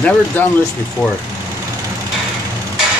I've never done this before.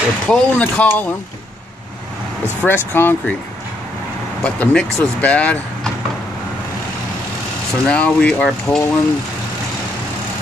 We're pulling the column with fresh concrete, but the mix was bad. So now we are pulling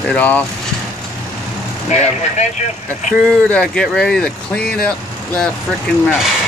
it off. We have a crew to get ready to clean up that freaking mess.